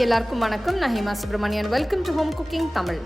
எல்லாருக்கும் வணக்கம். நான் Hema Subramanian welcome to home cooking Tamil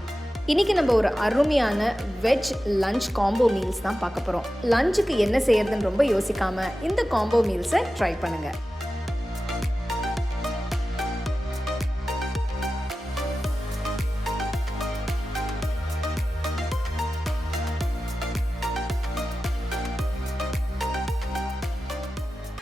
இன்னைக்கு நம்ம ஒரு அருமையான வெஜ் லஞ்ச் காம்போ மீல்ஸ் தான் பார்க்க போகிறோம் லஞ்சுக்கு என்ன செய்யறதுன்னு ரொம்ப யோசிக்காம இந்த காம்போ மீல்ஸை ட்ரை பண்ணுங்க.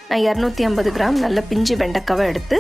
நான் இரநூத்தி ஐம்பது கிராம் நல்ல பிஞ்சு வெண்டைக்காவை எடுத்து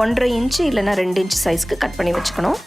ஒன்றரை இன்ச்சு இல்லைன்னா ரெண்டு இன்ச்சு சைஸ்க்கு கட் பண்ணி வச்சுக்கணும்.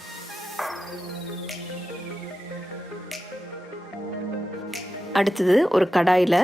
அடுத்தது ஒரு கடாயில்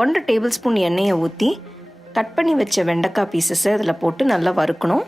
ஒன்றரை டேபிள் ஸ்பூன் எண்ணெயை ஊற்றி கட் பண்ணி வச்ச வெண்டைக்காய் பீசஸை அதில் போட்டு நல்லா வறுக்கணும்.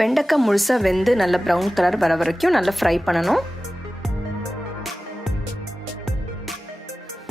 வெண்டைக்காய் முழுசாக வெந்து நல்ல ப்ரௌன் கலர் வர வரைக்கும் நல்லா ஃப்ரை பண்ணணும்.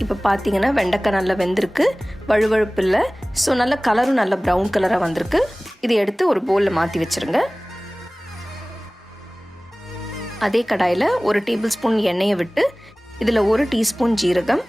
இப்போ பார்த்தீங்கன்னா வெண்டைக்காய் நல்லா வெந்திருக்கு. வழுவழுப்பு இல்லை. ஸோ நல்ல கலரும் நல்ல ப்ரௌன் கலராக வந்திருக்கு. இதை எடுத்து ஒரு பவுலில் மாற்றி வச்சுருங்க. அதே கடாயில் ஒரு டேபிள் ஸ்பூன் எண்ணெயை விட்டு இதில் ஒரு டீஸ்பூன் ஜீரகம்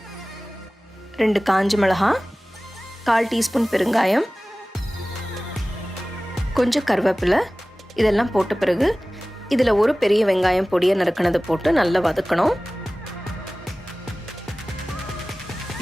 ரெண்டு காஞ்ச மிளகா கால் டீஸ்பூன் பெருங்காயம் கொஞ்சம் கருவேப்பிலை இதெல்லாம் போட்ட பிறகு இதில் ஒரு பெரிய வெங்காயம் பொடியை நறுக்கினதை போட்டு நல்லா வதக்கணும்.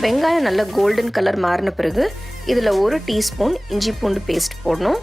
வெங்காயம் நல்லா கோல்டன் கலர் மாறின பிறகு இதில் ஒரு டீஸ்பூன் இஞ்சி பூண்டு பேஸ்ட் போடணும்.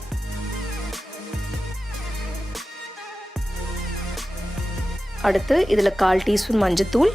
அடுத்து இதில் கால் டீஸ்பூன் மஞ்சத்தூள்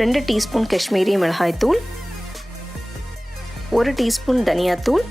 ரெண்டு டீஸ்பூன் காஷ்மீரி மிளகாய்த்தூள் ஒரு டீஸ்பூன் தனியாத்தூள்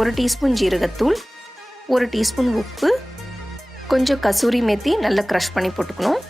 ஒரு டீஸ்பூன் ஜீரகத்தூள் ஒரு டீஸ்பூன் உப்பு கொஞ்சம் கசூரி மேத்தி நல்லா க்ரஷ் பண்ணி போட்டுக்கணும்.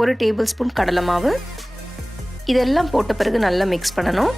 ஒரு டேபிள் ஸ்பூன் கடலை மாவு. இதெல்லாம் போட்ட பிறகு நல்லா மிக்ஸ் பண்ணணும்.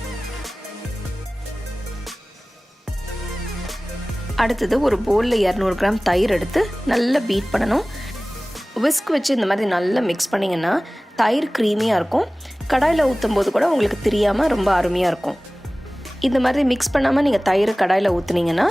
அடுத்தது ஒரு பவுலில் இரநூறு கிராம் தயிர் எடுத்து நல்லா பீட் பண்ணணும். விஸ்க் வச்சு இந்த மாதிரி நல்லா மிக்ஸ் பண்ணிங்கன்னா தயிர் க்ரீமியாக இருக்கும். கடாயில் ஊற்றும் போது கூட உங்களுக்கு தெரியாமல் ரொம்ப அருமையாக இருக்கும். இந்த மாதிரி மிக்ஸ் பண்ணாமல் நீங்கள் தயிர் கடாயில் ஊற்றுனீங்கன்னா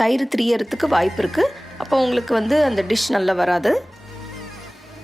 தயிர் திரியறதுக்கு வாய்ப்பு இருக்குது அப்போ உங்களுக்கு வந்து அந்த டிஷ் நல்லா வராது.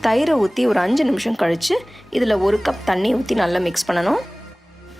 தயிரை ஊற்றி ஒரு அஞ்சு நிமிஷம் கழித்து இதில் ஒரு கப் தண்ணி ஊற்றி நல்லா மிக்ஸ் பண்ணணும்.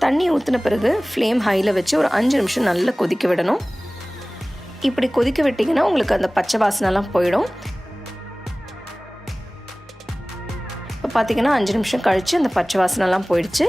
தண்ணி ஊற்றின பிறகு ஃப்ளேம் ஹையில் வச்சு ஒரு அஞ்சு நிமிஷம் நல்லா கொதிக்க விடணும். இப்படி கொதிக்க விட்டிங்கன்னா உங்களுக்கு அந்த பச்சை வாசனைலாம் போயிடும். இப்போ பார்த்தீங்கன்னா அஞ்சு நிமிஷம் கழித்து அந்த பச்சை வாசனைலாம் போயிடுச்சு.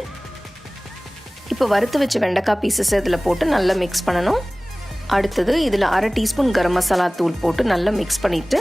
இப்போ வறுத்து வச்ச வெண்டைக்காய் பீசஸ் இதில் போட்டு நல்லா மிக்ஸ் பண்ணணும். அடுத்தது இதில் அரை டீஸ்பூன் கரம் மசாலா தூள் போட்டு நல்லா மிக்ஸ் பண்ணிவிட்டு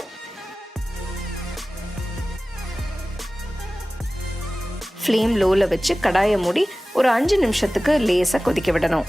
ஃப்ளேம் லோவில் வச்சு கடாயை மூடி ஒரு அஞ்சு நிமிஷத்துக்கு லேசாக கொதிக்க விடணும்.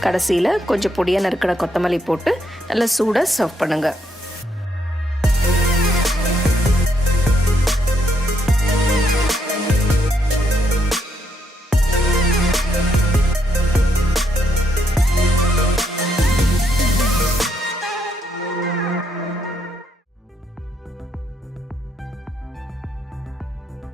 கடைசியில் கொஞ்சம் பொடியாக நறுக்கிற கொத்தமல்லி போட்டு நல்லா சூடாக சர்வ் பண்ணுங்கள்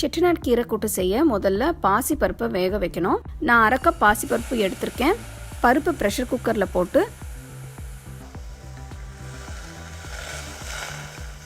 செட்டிநாட் கீரை கூட்டு செய்ய முதல்ல பாசி பருப்பை வேக வைக்கணும். நான் அரை கப் பாசி பருப்பு எடுத்திருக்கேன். பருப்பு ப்ரெஷர் குக்கரில் போட்டு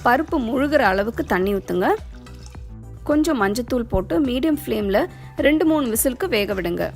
பருப்பு முழுகிற அளவுக்கு தண்ணி ஊற்றுங்க கொஞ்சம் மஞ்சத்தூள் போட்டு மீடியம் ஃப்ளேமில் ரெண்டு மூணு விசிலுக்கு வேக விடுங்க.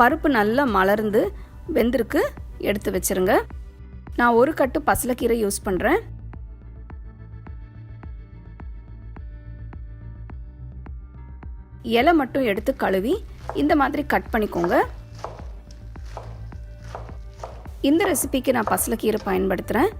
பருப்பு நல்லா மலர்ந்து வெந்திருக்கு எடுத்து வச்சிருங்க. நான் ஒரு கட்டு பசலக்கீரை யூஸ் பண்ணுறேன் இலை மட்டும் எடுத்து கழுவி இந்த மாதிரி கட் பண்ணிக்கோங்க. இந்த ரெசிபிக்கு நான் பசலக்கீரை பயன்படுத்துகிறேன்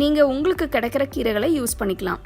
நீங்கள் உங்களுக்கு கிடைக்கிற கீரைகளை யூஸ் பண்ணிக்கலாம்.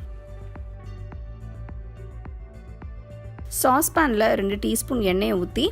சாஸ்பேனில் ரெண்டு டீஸ்பூன் எண்ணெயை ஊற்றி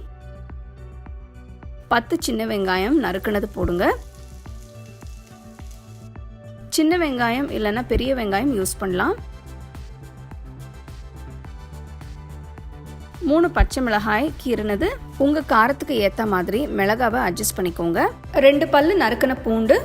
பத்து சின்ன வெங்காயம் நறுக்குனது போடுங்க. சின்ன வெங்காயம் இல்லைன்னா பெரிய வெங்காயம் யூஸ் பண்ணலாம். மூணு பச்சை மிளகாய் கீறினது. உங்கள் காரத்துக்கு ஏற்ற மாதிரி மிளகாவை அட்ஜஸ்ட் பண்ணிக்கோங்க. ரெண்டு பல்லு நறுக்கின பூண்டு.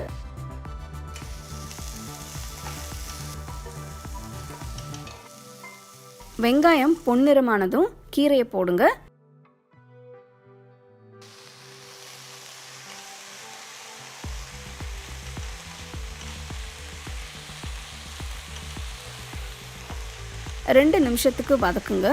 வெங்காயம் பொன்னிறமானதும் கீரையை போடுங்க. ரெண்டு நிமிஷத்துக்கு வதக்குங்க.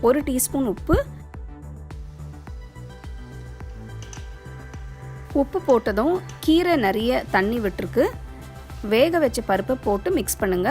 ஒரு டீஸ்பூன் உப்பு. உப்பு போட்டதும் கீரை நிறைய தண்ணி விட்டுருக்கு. வேக வச்ச பருப்பை போட்டு மிக்ஸ் பண்ணுங்க.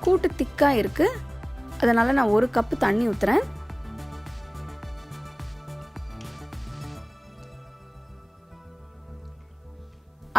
கூட்டு திக்காக இருக்குது அதனால் நான் ஒரு கப்பு தண்ணி ஊற்றுறேன்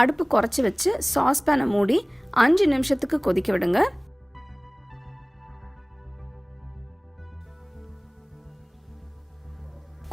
அடுப்பு குறைச்சி வச்சு சாஸ்பேனை மூடி அஞ்சு நிமிஷத்துக்கு கொதிக்க விடுங்க.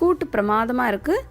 கூட்டு பிரமாதமாக இருக்குது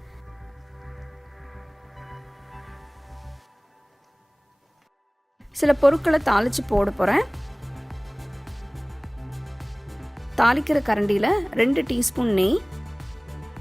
சில பொருட்களை தாளித்து போட போகிறேன் தாளிக்கிற கரண்டியில் ரெண்டு டீஸ்பூன் நெய்.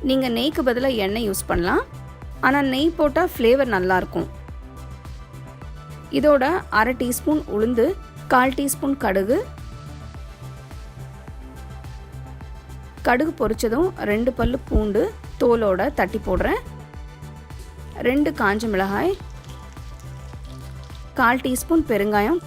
நீங்கள் நெய்க்கு பதிலாக எண்ணெய் யூஸ் பண்ணலாம். ஆனால் நெய் போட்டால் ஃப்ளேவர் நல்லாயிருக்கும் இதோட அரை டீஸ்பூன் உளுந்து கால் டீஸ்பூன் கடுகு. கடுகு பொரிச்சதும் ரெண்டு பல்லு பூண்டு தோலோட தட்டி போடுறேன். ரெண்டு காஞ்ச மிளகாய் கால் டீஸ்பூன் பெருங்காயம்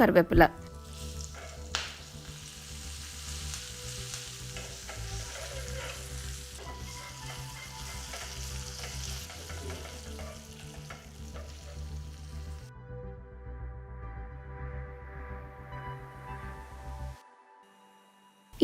கருவேப்பிலை.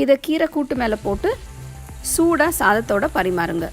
இதை கீரை கூட்டு மேலே போட்டு சூடாக சாதத்தோட பரிமாறுங்க.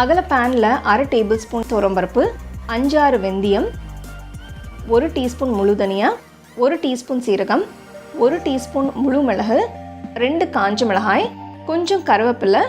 அகல பேனில் அரை டேபிள் ஸ்பூன் துவரம்பருப்பு அஞ்சாறு வெந்தயம் ஒரு டீஸ்பூன் முழு தனியா ஒரு டீஸ்பூன் சீரகம் ஒரு டீஸ்பூன் முழு மிளகு ரெண்டு காஞ்ச மிளகாய் கொஞ்சம் கருவேப்பிலை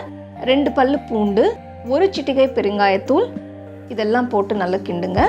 ரெண்டு பல் பூண்டு ஒரு சிட்டிகை பெருங்காயத்தூள். இதெல்லாம் போட்டு நல்லா கிண்டுங்க.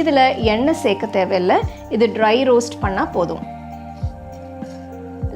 இதில் எண்ணெய் சேர்க்க தேவையில்லை. இது ட்ரை ரோஸ்ட் பண்ணால் போதும்.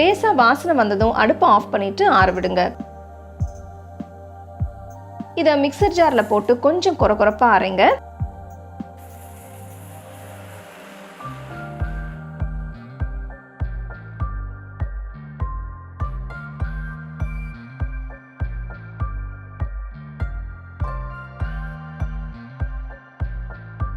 லேசாக வாசனை வந்ததும் அடுப்பை ஆஃப் பண்ணிவிட்டு ஆற விடுங்க. இதை மிக்சர் ஜாரில் போட்டு கொஞ்சம் குறை குறைப்பாக அரைங்க.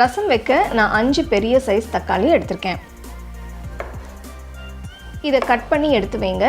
ரசம் வைக்க நான் அஞ்சு பெரிய சைஸ் தக்காளி எடுத்திருக்கேன். இதை கட் பண்ணி எடுத்து வைங்க.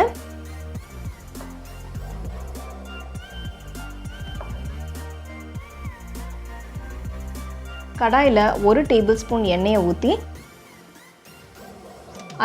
கடாயில் ஒரு டேபிள் ஸ்பூன் எண்ணெயை ஊற்றி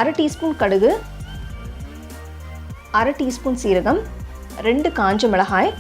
அரை டீஸ்பூன் கடுகு அரை டீஸ்பூன் சீரகம் ரெண்டு காஞ்ச மிளகாய்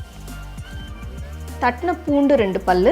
தட்டின பூண்டு ரெண்டு பல்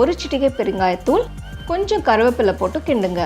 ஒரு சிட்டிகை பெருங்காயத்தூள் கொஞ்சம் கருவேப்பிலை போட்டு கிண்டுங்க.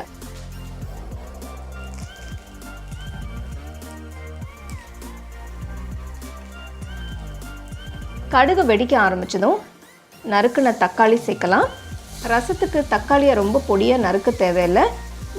கடுகு வெடிக்க ஆரம்பிச்சதும் நறுக்குன தக்காளி சேர்க்கலாம். ரசத்துக்கு தக்காளியை ரொம்ப பொடியாக நறுக்க தேவையில்லை.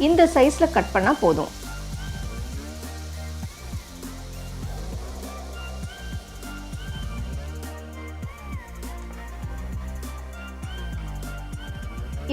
இந்த சைஸில் கட் பண்ணால் போதும்.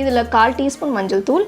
இதில் கால் டீஸ்பூன் மஞ்சள் தூள்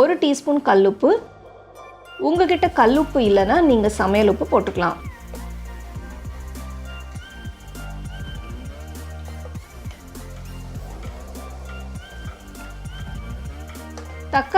ஒரு டீஸ்பூன் கல்லுப்பு. உங்ககிட்ட கல்லுப்பு இல்லைன்னா நீங்கள் சமையல் உப்பு போட்டுக்கலாம்.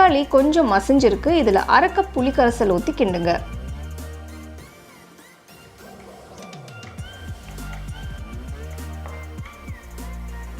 தக்காளி கொஞ்சம் மசிஞ்சிருக்கு. இதில் அரை கப் புளிக்கரைசல் ஊற்றி கிண்டுங்க.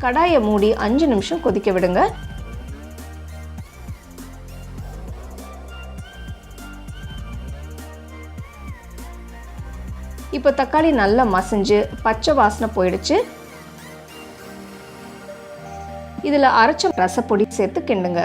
கடாயை மூடி அஞ்சு நிமிஷம் கொதிக்க விடுங்க. இப்போ தக்காளி நல்லா மசிஞ்சு பச்சை வாசனை போயிடுச்சு. இதில் அரைச்ச ரசப்பொடி சேர்த்து கிண்டுங்க.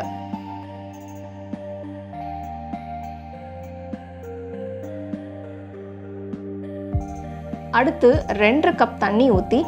அடுத்து ரெண்டரை கப் தண்ணி ஊற்றி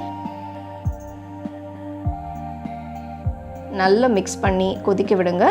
நல்லா மிக்ஸ் பண்ணி கொதிக்க விடுங்க.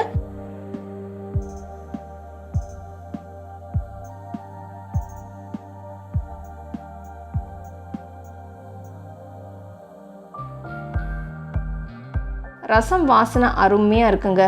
ரசம் வாசனை அருமையாக இருக்குங்க.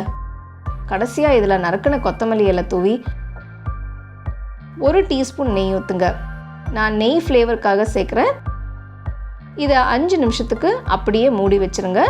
கடைசியாக இதில் நறுக்கின கொத்தமல்லி இலை தூவி ஒரு டீஸ்பூன் நெய் ஊற்றுங்க நான் நெய் ஃப்ளேவருக்காக சேர்க்குறேன். இதை அஞ்சு நிமிஷத்துக்கு அப்படியே மூடி வச்சிருங்க.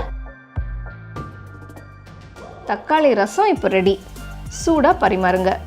தக்காளி ரசம் இப்போ ரெடி சூடாக பரிமாறுங்க.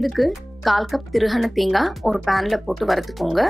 இதுக்கு கால் கப் திருகன தேங்காய் ஒரு பேனில் போட்டு வறுத்துக்கோங்க.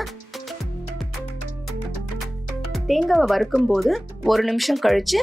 தேங்காவை வறுக்கும் போது ஒரு நிமிஷம் கழித்து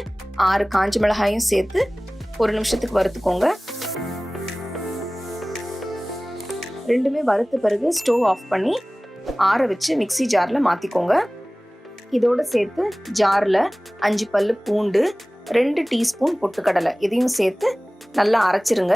ஆறு காஞ்ச மிளகாயும் சேர்த்து ஒரு நிமிஷத்துக்கு வறுத்துக்கோங்க. ரெண்டுமே வறுத்த பிறகு ஸ்டோவ் ஆஃப் பண்ணி ஆற வச்சு மிக்ஸி ஜாரில் மாற்றிக்கோங்க இதோட சேர்த்து ஜாரில் அஞ்சு பல்லு பூண்டு ரெண்டு டீஸ்பூன் பொட்டுக்கடலை இதையும் சேர்த்து நல்லா அரைச்சிருங்க.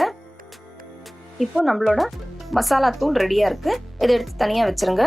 இப்போ நம்மளோட மசாலா தூள் ரெடியா இருக்கு. இதை எடுத்து தனியா வச்சிருங்க.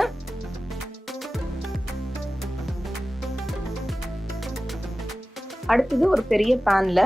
அடுத்தது ஒரு பெரிய பேன்ல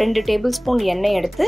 ரெண்டு டேபிள் ஸ்பூன் எண்ணெய் எடுத்து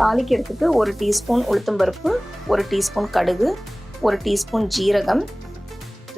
தாளிக்கிறதுக்கு ஒரு டீஸ்பூன் உளுத்தம்பருப்பு ஒரு டீஸ்பூன் கடுகு ஒரு டீஸ்பூன் ஜீரகம்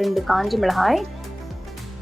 ரெண்டு காஞ்சி மிளகாய்.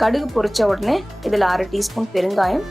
கடுகு பொரிச்ச உடனே இதில் அரை டீஸ்பூன் பெருங்காயம்.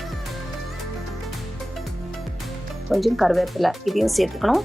கொஞ்சம் கருவேப்பிலை இதையும் சேர்த்துக்கணும்.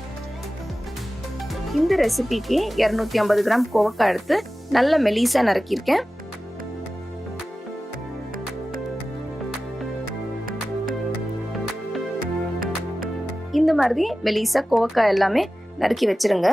இந்த ரெசிபிக்கு இரநூத்தி ஐம்பது கிராம் கோவக்காய் எடுத்து நல்ல மெலிசா நறுக்கியிருக்கேன். இந்த மாதிரி மெலிசா கோவக்காய் எல்லாமே நறுக்கி வச்சிருங்க.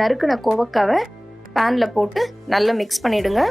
நறுக்குன கோவக்காவை பேன்ல போட்டு நல்லா மிக்ஸ் பண்ணிடுங்க.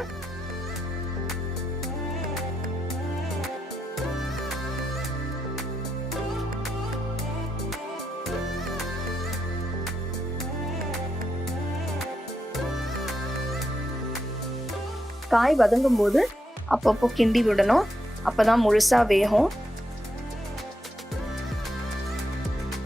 காய் வதங்கும் போது அப்பப்போ கிண்டி விடணும். அப்பதான் முழுசா வேகும்.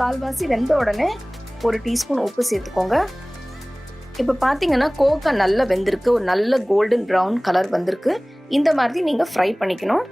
கால்வாசி வெந்த உடனே ஒரு டீஸ்பூன் உப்பு சேர்த்துக்கோங்க. இப்போ பார்த்தீங்கன்னா கோக்கா நல்லா வெந்திருக்கு. ஒரு நல்ல கோல்டன் ப்ரௌன் கலர் வந்திருக்கு. இந்த மாதிரி நீங்கள் ஃப்ரை பண்ணிக்கணும்.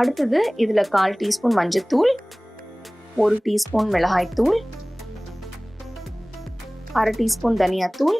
அடுத்தது இதில் கால் டீஸ்பூன் மஞ்சத்தூள் ஒரு டீஸ்பூன் மிளகாய்த்தூள் அரை டீஸ்பூன் தனியாத்தூள்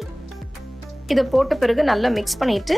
இதை போட்ட பிறகு நல்லா மிக்ஸ் பண்ணிட்டு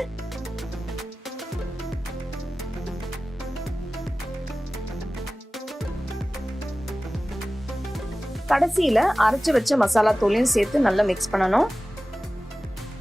கடைசியில் அரைச்சி வச்ச மசாலா தூளையும் சேர்த்து நல்லா மிக்ஸ் பண்ணணும்.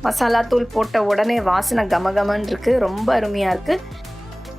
மசாலா தூள் போட்ட உடனே வாசனை கமகமன் இருக்கு ரொம்ப அருமையா இருக்கு.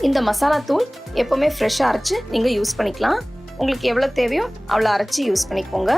இந்த மசாலா தூள் எப்பவுமே ஃப்ரெஷ்ஷாக அரைச்சு நீங்கள் யூஸ் பண்ணிக்கலாம். உங்களுக்கு எவ்வளோ தேவையோ அவ்வளோ அரைச்சி யூஸ் பண்ணிக்கோங்க.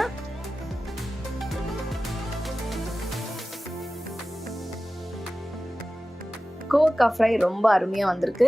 கோவக்கா ஃப்ரை ரொம்ப அருமையாக வந்திருக்கு.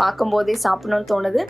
பார்க்கும்போதே சாப்பிடணும்னு தோணுது.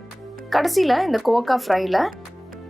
கடைசியில் இந்த கோவக்கா ஃப்ரையில்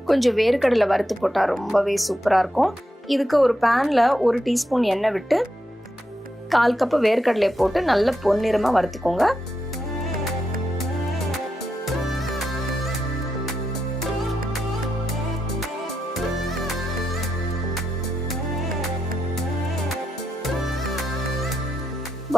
கொஞ்சம் வேர்க்கடலை வறுத்து போட்டால் ரொம்பவே சூப்பராக இருக்கும். இதுக்கு ஒரு பேனில் ஒரு டீஸ்பூன் எண்ணெய் விட்டு கால் கப்பு வேர்க்கடலையை போட்டு நல்ல பொன்னிறமாக வறுத்துக்கோங்க.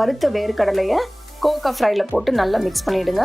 வறுத்த வேர்க்கடலையை கோவக்காய் ஃப்ரையில் போட்டு நல்லா மிக்ஸ் பண்ணிவிடுங்க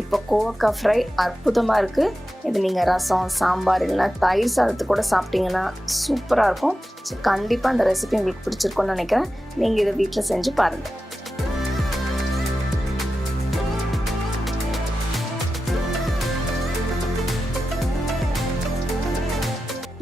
இப்போ கோவக்காய் ஃப்ரை அற்புதமாக இருக்குது இது நீங்கள் ரசம் சாம்பார் இல்லைன்னா தயிர் சாதத்து கூட சாப்பிட்டீங்கன்னா சூப்பராக இருக்கும். ஸோ கண்டிப்பாக அந்த ரெசிபி உங்களுக்கு பிடிச்சிருக்கும்னு நினைக்கிறேன். நீங்கள் இதை வீட்டில் செஞ்சு பாருங்கள்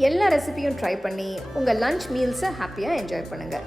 எல்லா ரெசிபியும் ட்ரை பண்ணி உங்கள் லன்ச் மீல்ஸை ஹாப்பியாக என்ஜாய் பண்ணுங்கள்